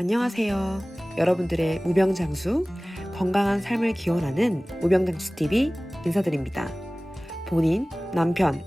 안녕하세요. 여러분들의 무병장수, 건강한 삶을 기원하는 무병장수TV 인사드립니다. 본인, 남편,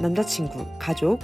남자친구, 가족,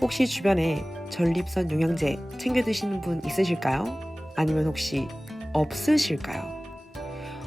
혹시 주변에 전립선 영양제 챙겨 드시는 분 있으실까요? 아니면 혹시 없으실까요?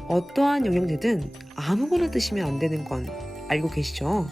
어떠한 영양제든 아무거나 드시면 안 되는 건 알고 계시죠?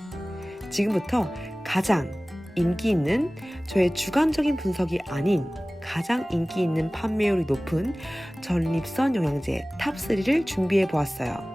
지금부터 가장 인기 있는 저의 주관적인 분석이 아닌 가장 인기 있는 판매율이 높은 전립선 영양제 탑3를 준비해 보았어요.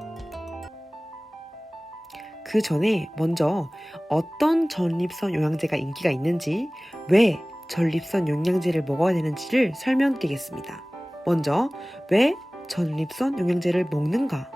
그 전에 먼저 어떤 전립선 영양제가 인기가 있는지, 왜 전립선 영양제를 먹어야 되는지를 설명드리겠습니다. 먼저, 왜 전립선 영양제를 먹는가?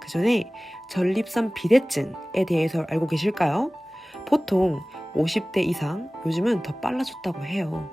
그 전에 전립선 비대증에 대해서 알고 계실까요? 보통 50대 이상, 요즘은 더 빨라졌다고 해요.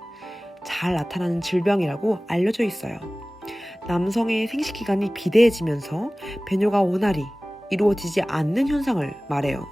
잘 나타나는 질병이라고 알려져 있어요. 남성의 생식기관이 비대해지면서 배뇨가 원활히 이루어지지 않는 현상을 말해요.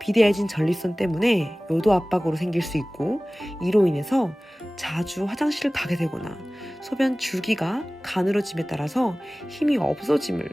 비대해진 전립선 때문에 요도 압박으로 생길 수 있고 이로 인해서 자주 화장실을 가게 되거나 소변 줄기가 가늘어짐에 따라서 힘이 없어짐을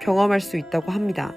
경험할 수 있다고 합니다.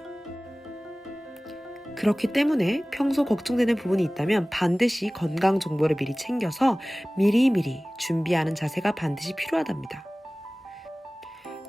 그렇기 때문에 평소 걱정되는 부분이 있다면 반드시 건강 정보를 미리 챙겨서 미리미리 준비하는 자세가 반드시 필요하답니다.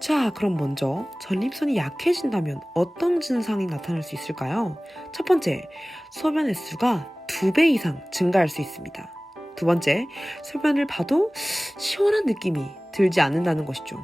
자, 그럼 먼저 전립선이 약해진다면 어떤 증상이 나타날 수 있을까요? 첫 번째, 소변 횟수가 두 배 이상 증가할 수 있습니다. 두 번째, 소변을 봐도 시원한 느낌이 들지 않는다는 것이죠.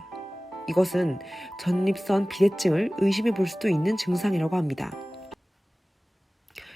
이것은 전립선 비대증을 의심해 볼 수도 있는 증상이라고 합니다.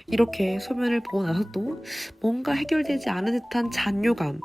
이렇게 소변을 보고 나서도 뭔가 해결되지 않은 듯한 잔뇨감,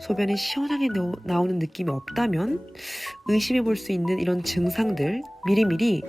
소변이 시원하게 나오는 느낌이 없다면 의심해 볼 수 있는 이런 증상들 미리미리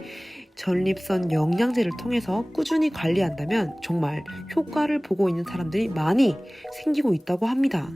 전립선 영양제를 통해서 꾸준히 관리한다면 정말 효과를 보고 있는 사람들이 많이 생기고 있다고 합니다.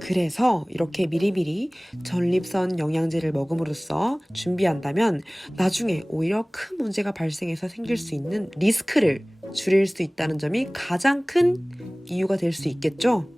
그래서 이렇게 미리미리 전립선 영양제를 먹음으로써 준비한다면 나중에 오히려 큰 문제가 발생해서 생길 수 있는 리스크를 줄일 수 있다는 점이 가장 큰 이유가 될 수 있겠죠?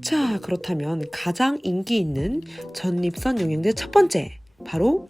자, 그렇다면 가장 인기 있는 전립선 영양제 첫 번째, 바로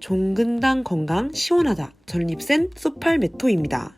종근당 건강 시원하다 전립센 소팔메토입니다.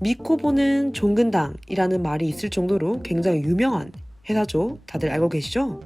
믿고 보는 종근당이라는 말이 있을 정도로 굉장히 유명한 회사죠. 다들 알고 계시죠?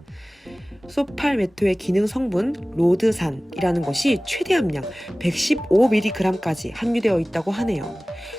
소팔메토의 기능 성분 로드산이라는 것이 최대 함량 115mg까지 함유되어 있다고 하네요.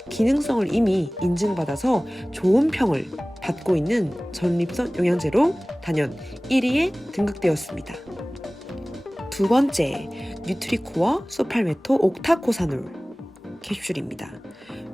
기능성을 이미 인증받아서 좋은 평을 받고 있는 전립선 영양제로 단연 1위에 등극되었습니다. 두 번째, 뉴트리코어 소팔메토 옥타코사놀 캡슐입니다.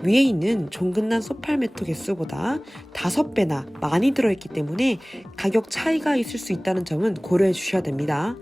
위에 있는 종근난 소팔메토 개수보다 5배나 많이 들어있기 때문에 가격 차이가 있을 수 있다는 점은 고려해 주셔야 됩니다.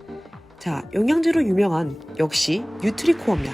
자, 영양제로 유명한 역시 뉴트리코어입니다.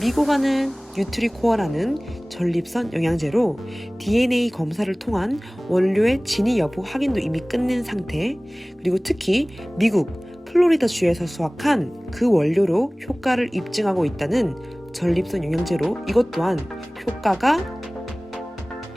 미고가는 뉴트리코어라는 전립선 영양제로 DNA 검사를 통한 원료의 진위 여부 확인도 이미 끝낸 상태, 그리고 특히 미국 플로리다 주에서 수확한 그 원료로 효과를 입증하고 있다는 전립선 영양제로 이것 또한 효과가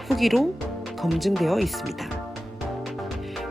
후기로 검증되어 있습니다.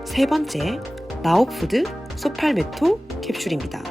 세 번째, 나우푸드 소팔메토 캡슐입니다.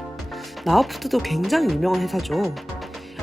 나우푸드도 굉장히 유명한 회사죠.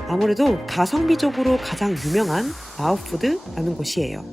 아무래도 가성비적으로 가장 유명한 나우푸드라는 곳이에요.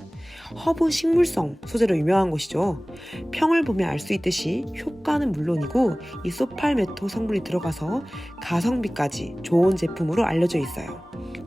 허브 식물성 소재로 유명한 곳이죠. 평을 보면 알 수 있듯이 효과는 물론이고 이 소팔메토 성분이 들어가서 가성비까지 좋은 제품으로 알려져 있어요.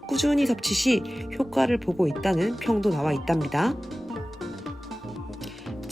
꾸준히 섭취 시 효과를 보고 있다는 평도 나와 있답니다.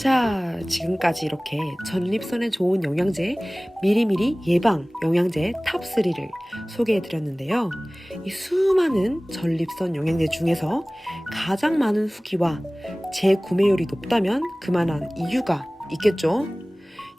자, 지금까지 이렇게 전립선에 좋은 영양제, 미리미리 예방 영양제 탑3를 소개해 드렸는데요. 이 수많은 전립선 영양제 중에서 가장 많은 후기와 재구매율이 높다면 그만한 이유가 있겠죠?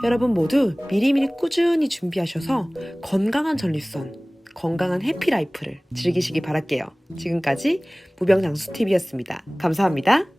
여러분 모두 미리미리 꾸준히 준비하셔서 건강한 전립선, 건강한 해피라이프를 즐기시기 바랄게요. 지금까지 무병장수TV였습니다. 감사합니다.